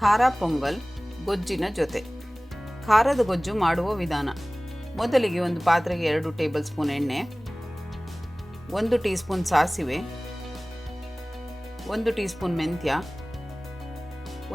ಖಾರ ಪೊಂಗಲ್, ಗೊಜ್ಜಿನ ಜೊತೆ. ಖಾರದ ಗೊಜ್ಜು ಮಾಡುವ ವಿಧಾನ. ಮೊದಲಿಗೆ ಒಂದು ಪಾತ್ರೆಗೆ ಎರಡು ಟೇಬಲ್ ಸ್ಪೂನ್ ಎಣ್ಣೆ, ಒಂದು ಟೀ ಸ್ಪೂನ್ ಸಾಸಿವೆ, ಒಂದು ಟೀ ಸ್ಪೂನ್ ಮೆಂತ್ಯ,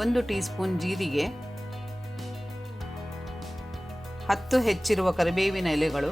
ಒಂದು ಟೀ ಸ್ಪೂನ್ ಜೀರಿಗೆ, ಹತ್ತು ಹೆಚ್ಚಿರುವ ಕರಿಬೇವಿನ ಎಲೆಗಳು,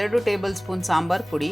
ಎರಡು ಟೇಬಲ್ ಸ್ಪೂನ್ ಸಾಂಬಾರ್ ಪುಡಿ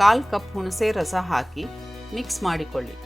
ಕಾಲ್ ಕಪ್ ಹುಣಸೆ ರಸ ಹಾಕಿ ಮಿಕ್ಸ್ ಮಾಡಿಕೊಳ್ಳಿ.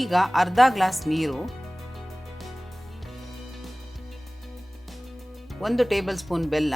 ಈಗ ಅರ್ಧ ಗ್ಲಾಸ್ ನೀರು, ಒಂದು ಟೇಬಲ್ ಸ್ಪೂನ್ ಬೆಲ್ಲ,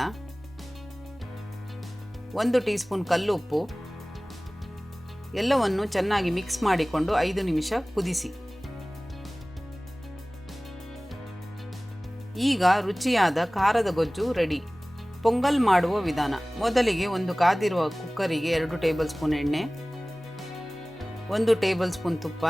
ಒಂದು ಟೀ ಸ್ಪೂನ್ ಕಲ್ಲುಪ್ಪು ಎಲ್ಲವನ್ನು ಚೆನ್ನಾಗಿ ಮಿಕ್ಸ್ ಮಾಡಿಕೊಂಡು ಐದು ನಿಮಿಷ ಕುದಿಸಿ. ಈಗ ರುಚಿಯಾದ ಖಾರದ ಗೊಜ್ಜು ರೆಡಿ ಪೊಂಗಲ್ ಮಾಡುವ ವಿಧಾನ. ಮೊದಲಿಗೆ ಒಂದು ಕಾದಿರುವ ಕುಕ್ಕರಿಗೆ ಎರಡು ಟೇಬಲ್ ಸ್ಪೂನ್ ಎಣ್ಣೆ, ಒಂದು ಟೇಬಲ್ ಸ್ಪೂನ್ ತುಪ್ಪ,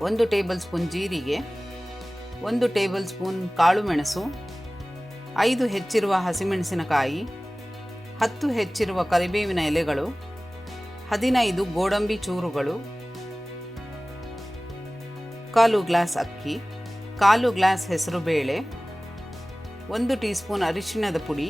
ಒಂದು ಟೇಬಲ್ ಸ್ಪೂನ್ ಜೀರಿಗೆ, ಒಂದು ಟೇಬಲ್ ಸ್ಪೂನ್ ಕಾಳುಮೆಣಸು ಐದು ಹೆಚ್ಚಿರುವ ಹಸಿಮೆಣಸಿನಕಾಯಿ, ಹತ್ತು ಹೆಚ್ಚಿರುವ ಕರಿಬೇವಿನ ಎಲೆಗಳು, ಹದಿನೈದು ಗೋಡಂಬಿ ಚೂರುಗಳು, ಕಾಲು ಗ್ಲಾಸ್ ಅಕ್ಕಿ ಕಾಲು ಗ್ಲಾಸ್ ಹೆಸರು ಬೇಳೆ, ಒಂದು ಟೀ ಸ್ಪೂನ್ ಅರಿಶಿಣದ ಪುಡಿ,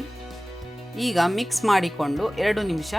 ಈಗ ಮಿಕ್ಸ್ ಮಾಡಿಕೊಂಡು ಎರಡು ನಿಮಿಷ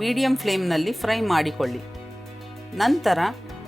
ಮೀಡಿಯಂ ಫ್ಲೇಮ್ನಲ್ಲಿ ಫ್ರೈ ಮಾಡಿಕೊಳ್ಳಿ. ನಂತರ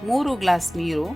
ಮೂರು ಗ್ಲಾಸ್ ನೀರು,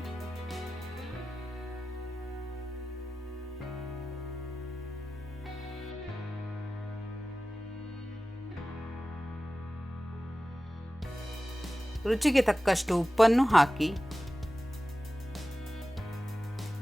ರುಚಿಗೆ ತಕ್ಕಷ್ಟು ಉಪ್ಪನ್ನು ಹಾಕಿ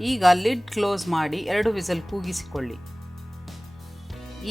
ಈಗ ಲಿಡ್ ಕ್ಲೋಸ್ ಮಾಡಿ ಎರಡು ವಿಸಲ್ ಕೂಗಿಸಿಕೊಳ್ಳಿ.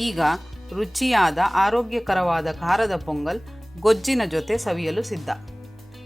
ಈಗ ರುಚಿಯಾದ ಆರೋಗ್ಯಕರವಾದ ಖಾರದ ಪೊಂಗಲ್ ಗೊಜ್ಜಿನ ಜೊತೆ ಸವಿಯಲು ಸಿದ್ಧ.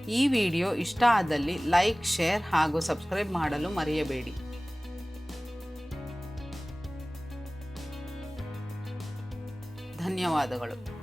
ಈ ವಿಡಿಯೋ ಇಷ್ಟ ಆದಲ್ಲಿ ಲೈಕ್, ಶೇರ್ ಹಾಗೂ ಸಬ್ಸ್ಕ್ರೈಬ್ ಮಾಡಲು ಮರೆಯಬೇಡಿ. ಧನ್ಯವಾದಗಳು.